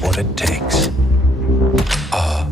what it takes. A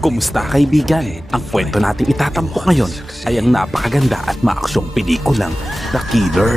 Kumusta kaibigan? Ang kwento nating itatampok ngayon ay ang napakaganda at maaksyong pelikulang The Killer.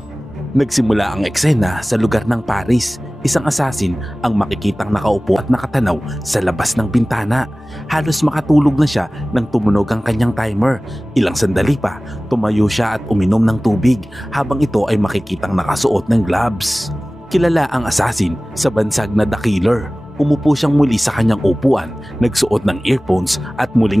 Nagsimula ang eksena sa lugar ng Paris. Isang asasin ang makikitang nakaupo at nakatanaw sa labas ng bintana. Halos makatulog na siya nang tumunog ang kanyang timer. Ilang sandali pa, tumayo siya at uminom ng tubig habang ito ay makikitang nakasuot ng gloves. Kilala ang asasin sa bansag na The Killer. Umupo siyang muli sa kanyang upuan, nagsuot ng earphones at muling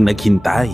naghintay.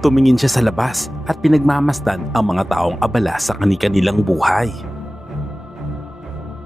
Tumingin siya sa labas at pinagmamasdan ang mga taong abala sa kanilang buhay.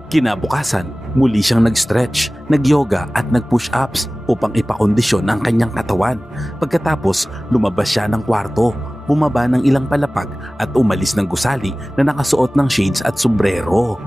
Kinabukasan, muli siyang nag-stretch, nag-yoga at nag-push-ups upang ipakondisyon ang kanyang katawan. Pagkatapos, lumabas siya ng kwarto, bumaba ng ilang palapag at umalis ng gusali na nakasuot ng shades at sombrero.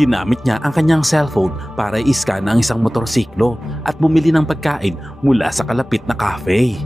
Ginamit niya ang kanyang cellphone para i-scan ang isang motorsiklo at bumili ng pagkain mula sa kalapit na cafe.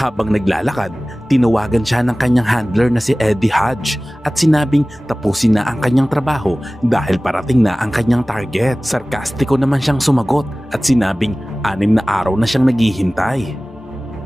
Habang naglalakad, tinawagan siya ng kanyang handler na si Eddie Hodge at sinabing tapusin na ang kanyang trabaho dahil parating na ang kanyang target. Sarkastiko naman siyang sumagot at sinabing anim na araw na siyang naghihintay.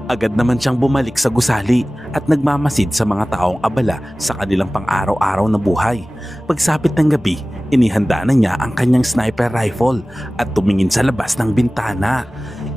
Agad naman siyang bumalik sa gusali at nagmamasid sa mga taong abala sa kanilang pang-araw-araw na buhay. Pagsapit ng gabi, inihanda na niya ang kanyang sniper rifle at tumingin sa labas ng bintana.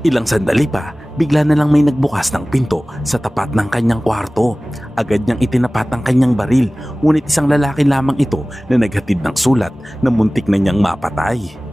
Ilang sandali pa, bigla na lang may nagbukas ng pinto sa tapat ng kanyang kwarto. Agad niyang itinapat ang kanyang baril, ngunit isang lalaki lamang ito na naghatid ng sulat na muntik na niyang mapatay.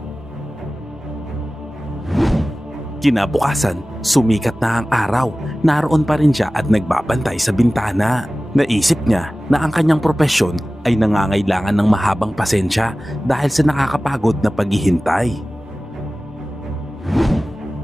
Kinabukasan, sumikat na ang araw. Naroon pa rin siya at nagbabantay sa bintana. Naisip niya na ang kanyang propesyon ay nangangailangan ng mahabang pasensya dahil sa nakakapagod na paghihintay.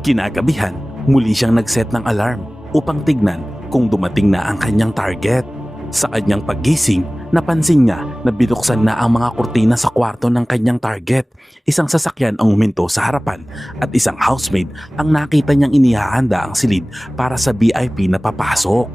Kinagabihan, muli siyang nagset ng alarm upang tignan kung dumating na ang kanyang target. Sa kanyang paggising, napansin niya na binuksan na ang mga kurtina sa kwarto ng kanyang target. Isang sasakyan ang uminto sa harapan at isang housemaid ang nakita niyang inihahanda ang silid para sa VIP na papasok.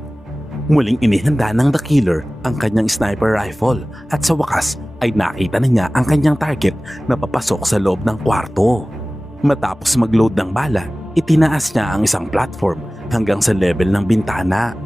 Muling inihanda ng The Killer ang kanyang sniper rifle at sa wakas ay nakita na niya ang kanyang target na papasok sa loob ng kwarto. Matapos mag-load ng bala, itinaas niya ang isang platform hanggang sa level ng bintana.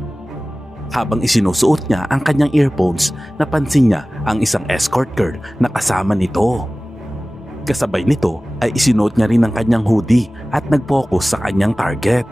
Habang isinusuot niya ang kanyang earphones, napansin niya ang isang escort girl na kasama nito. Kasabay nito ay isinuot niya rin ang kanyang hoodie at nag-focus sa kanyang target.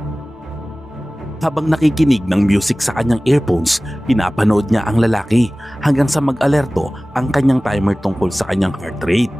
Habang nakikinig ng music sa kanyang earphones, pinapanood niya ang lalaki hanggang sa mag-alerto ang kanyang timer tungkol sa kanyang heart rate.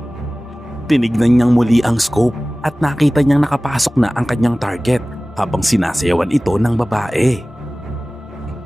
Tinignan niyang muli ang scope at nakita niyang nakapasok na ang kanyang target habang sinasayawan ito ng babae.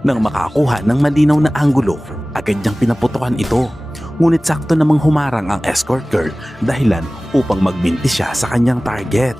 Nang makakuha ng malinaw na anggulo, agad niyang pinaputukan ito. Ngunit sakto namang humarang ang escort girl dahilan upang magbinti siya sa kanyang target.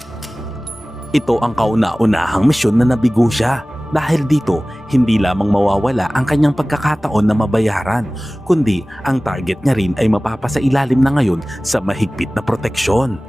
Ito ang kauna-unahang misyon na nabigo siya dahil dito hindi lamang mawawala ang kanyang pagkakataon na mabayaran kundi ang target niya rin ay mapapasailalim na ngayon sa mahigpit na proteksyon.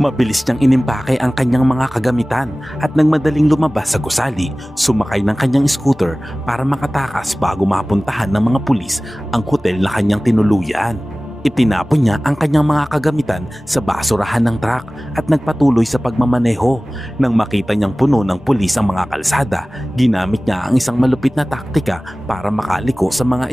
Mabilis niyang inimpake ang kanyang mga kagamitan at nang madaling lumabas sa gusali, sumakay ng kanyang scooter para makatakas bago mapuntahan ng mga pulis ang hotel na kanyang tinuluyan. Itinapon niya ang kanyang mga kagamitan sa basurahan ng truck at nagpatuloy sa pagmamaneho. Nang makita niyang puno ng pulis ang mga kalsada, ginamit niya ang isang malupit na taktika para makaliko sa mga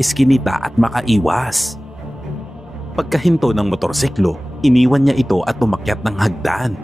eskinita at makaiwas. Pagkahinto ng motorsiklo, iniwan niya ito at umakyat ng hagdan.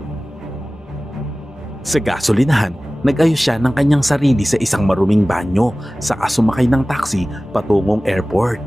Sa gasolinahan, nag-ayos siya ng kanyang sarili sa isang maruming banyo saka sumakay ng taxi patungong airport.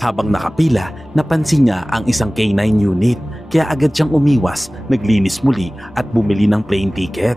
Habang nakapila, napansin niya ang isang K9 unit kaya agad siyang umiwas, naglinis muli at bumili ng plane ticket.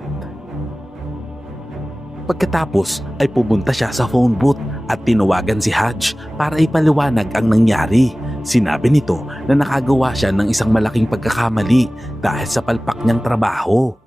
Pagkatapos ay pumunta siya sa phone booth at tinawagan si Hajj para ipaliwanag ang nangyari. Sinabi nito na nakagawa siya ng isang malaking pagkakamali dahil sa palpak niyang trabaho.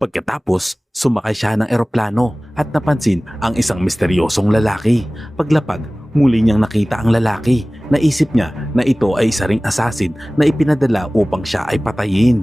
Pagkatapos, sumakay siya ng eroplano at napansin ang isang misteryosong lalaki. Paglapag, muli niyang nakita ang lalaki. Naisip niya na ito ay isa ring assassin na ipinadala upang siya ay patayin.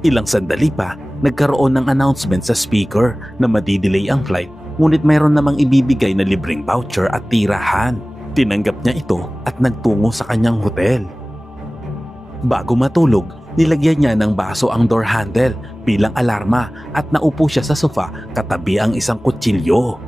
Ilang sandali pa, nagkaroon ng announcement sa speaker na madidelay ang flight ngunit mayroon namang ibibigay na libreng voucher at tirahan. Tinanggap niya ito at nagtungo sa kanyang hotel. Bago matulog, nilagyan niya ng baso ang door handle bilang alarma at naupo siya sa sofa katabi ang isang kutsilyo.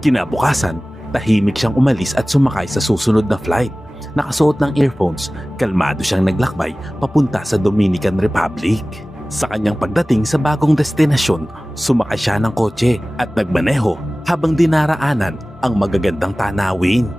Kinabukasan, tahimik siyang umalis at sumakay sa susunod na flight. Nakasuot ng earphones, kalmado siyang naglakbay papunta sa Dominican Republic. Sa kanyang pagdating sa bagong destinasyon, sumakay siya ng kotse at nagmaneho habang dinaraanan ang magagandang tanawin.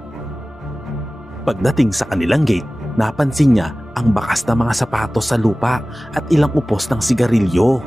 Pagdating sa kanilang gate, napansin niya ang bakas na mga sapatos sa lupa at ilang upos ng sigarilyo.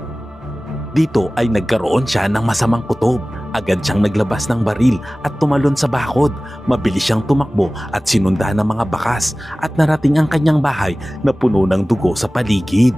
Dito ay nagkaroon siya ng masamang kutob. Agad siyang naglabas ng baril at tumalon sa bakod. Mabilis siyang tumakbo at sinunda ng mga bakas at narating ang kanyang bahay na puno ng dugo sa paligid.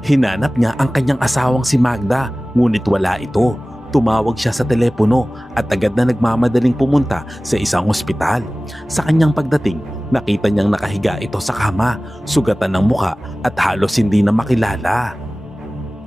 Hinanap niya ang kanyang asawang si Magda, ngunit wala ito. Tumawag siya sa telepono at agad na nagmamadaling pumunta sa isang ospital. Sa kanyang pagdating, nakita niyang nakahiga ito sa kama, sugatan ng muka at halos hindi na makilala.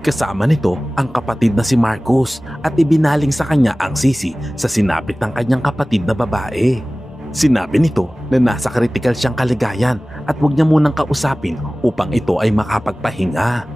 Kasama nito ang kapatid na si Marcus at ibinaling sa kanya ang sisi sa sinapit ng kanyang kapatid na babae. Sinabi nito na nasa kritikal siyang kaligayan at huwag niya munang kausapin upang ito ay makapagpahinga.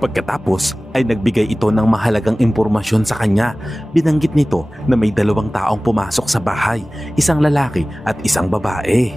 Pagkatapos ay nagbigay ito ng mahalagang impormasyon sa kanya. Binanggit nito na may dalawang taong pumasok sa bahay, isang lalaki at isang babae.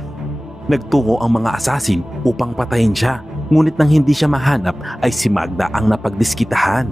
Nagtungo ang mga asasin upang patayin siya, ngunit nang hindi siya mahanap ay si Magda ang napagdiskitahan.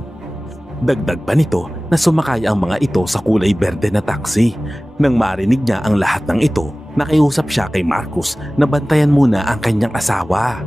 Dagdag pa nito na sumakay ang mga ito sa kulay berde na taxi. Nang marinig niya ang lahat ng ito, nakiusap siya kay Marcus na bantayan muna ang kanyang asawa.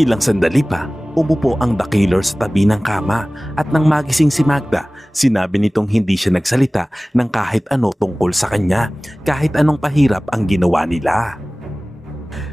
Ilang sandali pa, umupo ang killer sa tabi ng kama at nang magising si Magda, sinabi nitong hindi siya nagsalita ng kahit ano tungkol sa kanya, kahit anong pahirap ang ginawa nila.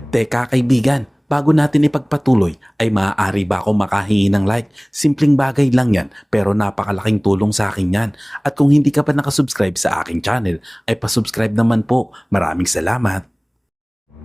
Teka kaibigan, bago natin ipagpatuloy ay maaari ba ako makahingi ng like? Simpleng bagay lang yan pero napakalaking tulong sa akin yan. At kung hindi ka pa nakasubscribe sa aking channel ay pasubscribe naman po. Maraming salamat.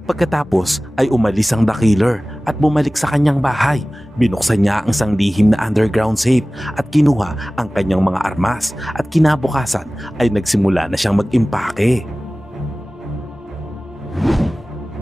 Pagkatapos ay umalis ang the killer at bumalik sa kanyang bahay. Binuksan niya ang isang lihim na underground safe at kinuha ang kanyang mga armas at kinabukasan ay nagsimula na siyang mag-impake.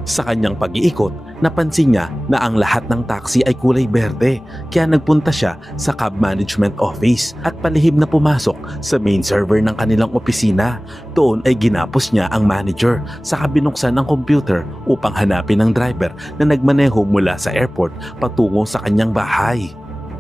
Sa kanyang pag-iikot, napansin niya na ang lahat ng taxi ay kulay berde kaya nagpunta siya sa cab management office at palihim na pumasok sa main server ng kanilang opisina. Doon ay ginapos niya ang manager sa binuksan ng computer upang hanapin ang driver na nagmaneho mula sa airport patungo sa kanyang bahay.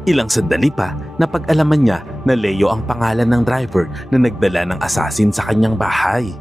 Ilang sandali pa, napag-alaman niya na Leo ang pangalan ng driver na nagdala ng assassin sa kanyang bahay.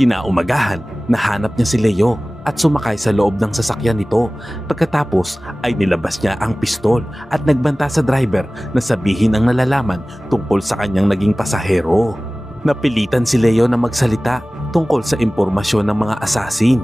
Kinaumagahan, nahanap niya si Leo at sumakay sa loob ng sasakyan nito. Pagkatapos ay nilabas niya ang pistol at nagbanta sa driver na sabihin ang nalalaman tungkol sa kanyang naging pasahero. Napilitan si Leo na magsalita tungkol sa impormasyon ng mga asasin.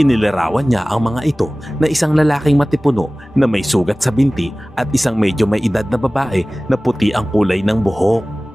Inilarawan niya ang mga ito na isang lalaking matipuno na may sugat sa binti at isang medyo may edad na babae na puti ang kulay ng buhok.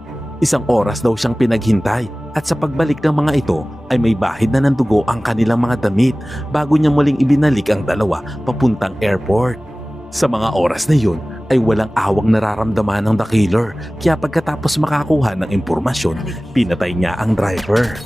Isang oras daw siyang pinaghintay at sa pagbalik ng mga ito ay may bahid na ng dugo ang kanilang mga damit bago niya muling ibinalik ang dalawa papuntang airport. Sa mga oras na yun ay walang awang nararamdaman ng the killer kaya pagkatapos makakuha ng impormasyon, pinatay niya ang driver.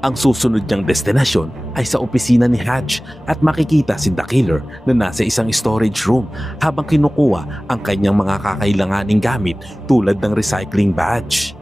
Ang susunod niyang destinasyon ay sa opisina ni Hatch at makikita si The Killer na nasa isang storage room habang kinukuha ang kanyang mga kakailanganing gamit tulad ng recycling badge.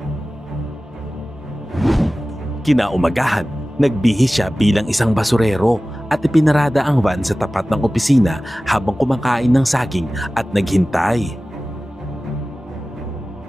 Kinaumagahan, nagbihis siya bilang isang basurero at ipinarada ang van sa tapat ng opisina habang kumakain ng saging at naghintay.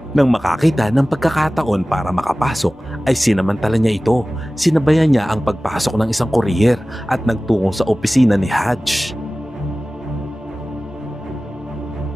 Nang makakita ng pagkakataon para makapasok ay sinamantala niya ito. Sinabayan niya ang pagpasok ng isang courier at nagtungo sa opisina ni Hodge.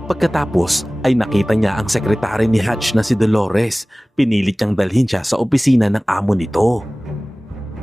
Pagkatapos ay nakita niya ang sekretary ni Hatch na si Dolores. Pinilit niyang dalhin siya sa opisina ng amo nito.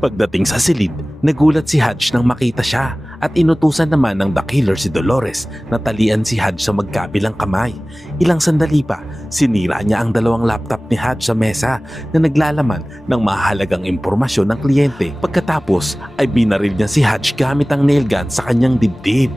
Pagdating sa silid, nagulat si Hatch nang makita siya at inutusan naman ng The Killer si Dolores na talian si Hadj sa magkabilang kamay. Ilang sandali pa, sinira niya ang dalawang laptop ni Hadj sa mesa na naglalaman ng mahalagang impormasyon ng kliyente. Pagkatapos ay binaril niya si Hadj gamit ang nail gun sa kanyang dibdib.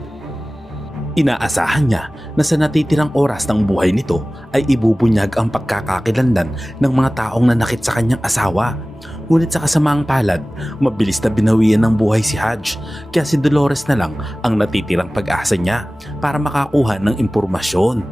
Inaasahan niya na sa natitirang oras ng buhay nito ay ibubunyag ang pagkakakilanlan ng mga taong nanakit sa kanyang asawa. Ngunit sa kasamaang palad, mabilis na binawian ng buhay si Hadj kaya si Dolores na lang ang natitirang pag-asa niya para makakuha ng impormasyon.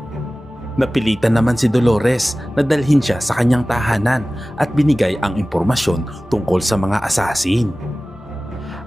Napilitan naman si Dolores na dalhin siya sa kanyang tahanan at binigay ang impormasyon tungkol sa mga asasin.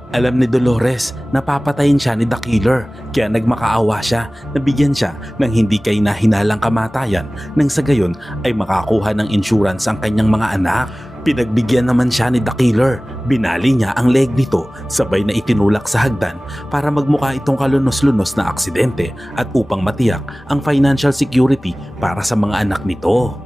Alam ni Dolores na papatayin siya ni The Killer kaya nagmakaawa siya na bigyan siya ng hindi kay nahinalang kamatayan nang sa gayon ay makakuha ng insurance ang kanyang mga anak. Pinagbigyan naman siya ni The Killer. Binali niya ang leg nito sabay na itinulak sa hagdan para magmukha itong kalunos-lunos na aksidente at upang matiyak ang financial security para sa mga anak nito.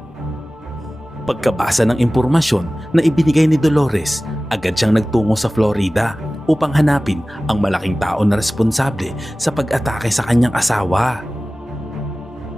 Pagkabasa ng impormasyon na ibinigay ni Dolores, agad siyang nagtungo sa Florida upang hanapin ang malaking tao na responsable sa pag-atake sa kanyang asawa.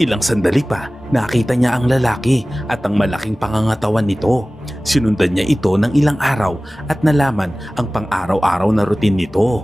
Ilang sandali pa, nakita niya ang lalaki at ang malaking pangangatawan nito. Sinundan niya ito ng ilang araw at nalaman ang pang-araw-araw na routine nito.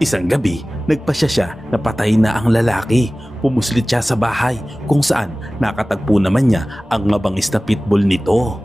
Isang gabi, nagpasya siya na patay na ang lalaki. Pumuslit siya sa bahay kung saan nakatagpo naman niya ang mabangis na pitbull nito.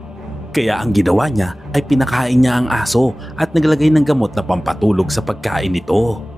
Kaya ang ginawa niya ay pinakain niya ang aso at naglagay ng gamot na pampatulog sa pagkain nito.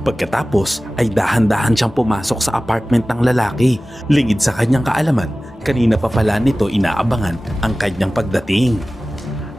Pagkatapos ay dahan-dahan siyang pumasok sa apartment ng lalaki. Lingid sa kanyang kaalaman, kanina pa pala nito inaabangan ang kanyang pagdating.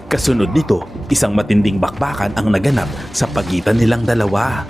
Kasunod nito, isang matinding bakbakan ang naganap sa pagitan nilang dalawa.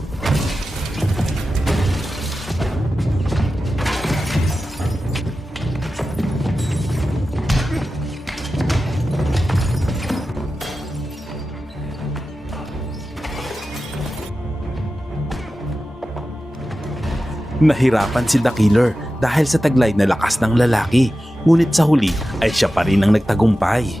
Nahirapan si The Killer dahil sa taglay na lakas ng lalaki, ngunit sa huli ay siya pa rin ang nagtagumpay.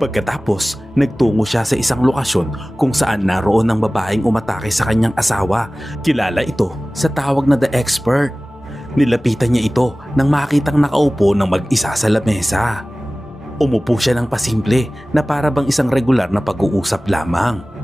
Pagkatapos, nagtungo siya sa isang lokasyon kung saan naroon ang babaeng umatake sa kanyang asawa. Kilala ito sa tawag na The Expert. Nilapitan niya ito nang makitang nakaupo ng mag-isa sa lamesa. Umupo siya ng pasimple na para bang isang regular na pag-uusap lamang.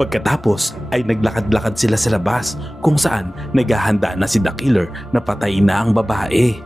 Pagkatapos ay naglakad-lakad sila sa labas kung saan naghahanda na si The Killer na patayin na ang babae.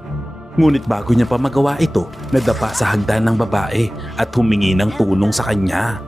Ngunit bago niya pa magawa ito, nadapa sa hagdan ng babae at humingi ng tulong sa kanya.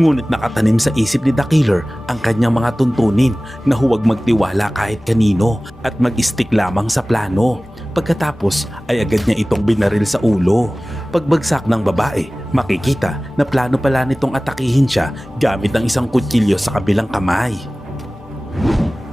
Ngunit nakatanim sa isip ni The Killer ang kanyang mga tuntunin na huwag magtiwala kahit kanino at mag-stick lamang sa plano. Pagkatapos ay agad niya itong binaril sa ulo. Pagbagsak ng babae, makikita na plano pala nitong atakihin siya gamit ang isang kutsilyo sa kabilang kamay.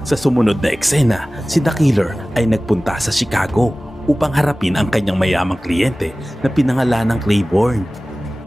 Sa sumunod na eksena, si The Killer ay nagpunta sa Chicago upang harapin ang kanyang mayamang kliyente na pinangalan ng Claiborne.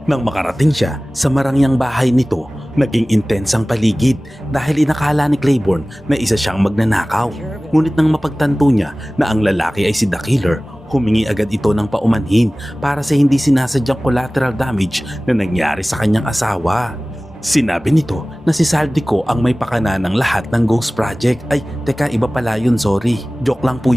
Nang makarating siya sa marangyang bahay nito, naging intense ang paligid dahil inakala ni Claiborne na isa siyang magnanakaw. Ngunit nang mapagtanto niya na ang lalaki ay si The Killer, humingi agad ito ng paumanhin para sa hindi sinasadyang collateral damage na nangyari sa kanyang asawa. Sinabi nito na si Saldico ang may pakana ng lahat ng Ghost Project. Ay, teka iba pala yun, sorry. Joke lang po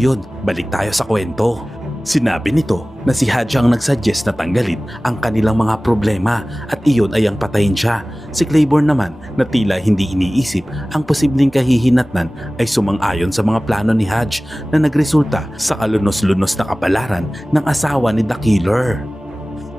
yun. Balik tayo sa kwento. Sinabi nito na si ang nagsuggest na tanggalin ang kanilang mga problema at iyon ay ang patayin siya. Si Claiborne naman na tila hindi iniisip ang posibleng kahihinatnan ay sumang-ayon sa mga plano ni Hadj na nagresulta sa kalunos-lunos na kapalaran ng asawa ni The Killer.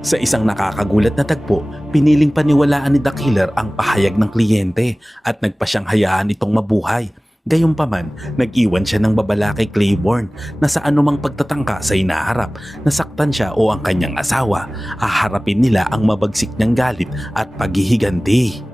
Sa isang nakakagulat na tagpo, piniling paniwalaan ni The Killer ang pahayag ng kliyente at nagpa siyang hayaan itong mabuhay. Gayunpaman, nag-iwan siya ng babala kay Claiborne na sa anumang pagtatangka sa inaharap, nasaktan siya o ang kanyang asawa, aharapin nila ang mabagsik niyang galit at paghihiganti.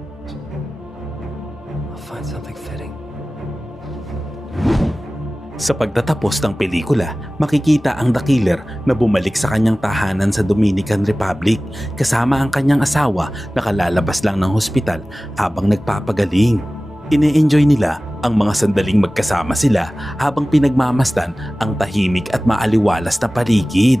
Sa pagtatapos ng pelikula, makikita ang The Killer na bumalik sa kanyang tahanan sa Dominican Republic kasama ang kanyang asawa na kalalabas lang ng hospital habang nagpapagaling. Ine-enjoy nila ang mga sandaling magkasama sila habang pinagmamasdan ang tahimik at maaliwalas na paligid.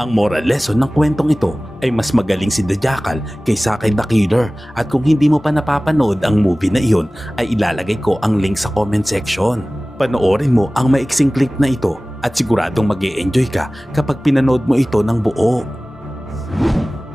Ang moral lesson ng kwentong ito ay mas magaling si The Jackal kaysa kay The Killer at kung hindi mo pa napapanood ang movie na iyon ay ilalagay ko ang link sa comment section. Panoorin mo ang maiksing clip na ito at siguradong mag enjoy ka kapag pinanood mo ito ng buo.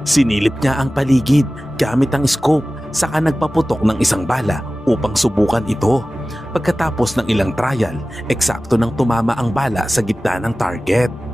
Sinilip niya ang paligid gamit ang scope saka nagpaputok ng isang bala upang subukan ito. Pagkatapos ng ilang trial, eksakto nang tumama ang bala sa gitna ng target.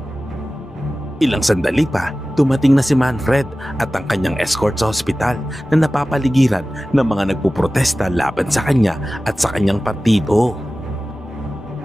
Ilang sandali pa, dumating na si Manfred at ang kanyang escort sa ospital na napapaligiran ng mga nagpuprotesta laban sa kanya at sa kanyang partido.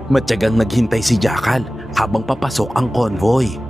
Matyagang naghintay si Jackal habang papasok ang convoy.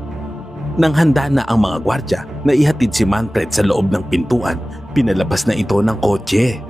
Nang handa na ang mga gwardya na ihatid si Manfred sa loob ng pintuan, pinalabas na ito ng kotse.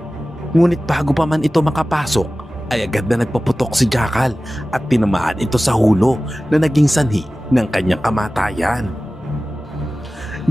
Ngunit bago pa man ito makapasok, ay agad na nagpaputok si Jackal at tinamaan ito sa hulo na naging sanhi ng kanyang kamatayan.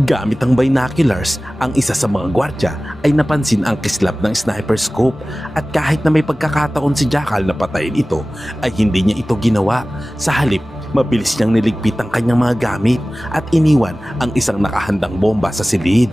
Gamit ang binoculars, ang isa sa mga gwardya ay napansin ang kislap ng sniper scope at kahit na may pagkakataon si Jackal na patayin ito ay hindi niya ito ginawa. Sa halip, mabilis niyang niligpit ang kanyang mga gamit at iniwan ang isang nakahandang bomba sa silid.